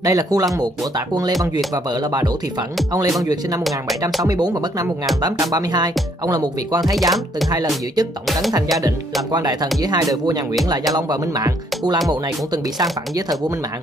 Đây là khu lăng mộ của tả quân Lê Văn Duyệt và vợ là bà Đỗ Thị Phẫn. Ông Lê Văn Duyệt sinh năm 1764 và mất năm 1832. Ông là một vị quan thái giám, từng hai lần giữ chức tổng trấn thành gia định, làm quan đại thần dưới hai đời vua nhà Nguyễn là Gia Long và Minh Mạng. Khu lăng mộ này cũng từng bị sang phẳng dưới thời vua Minh Mạng.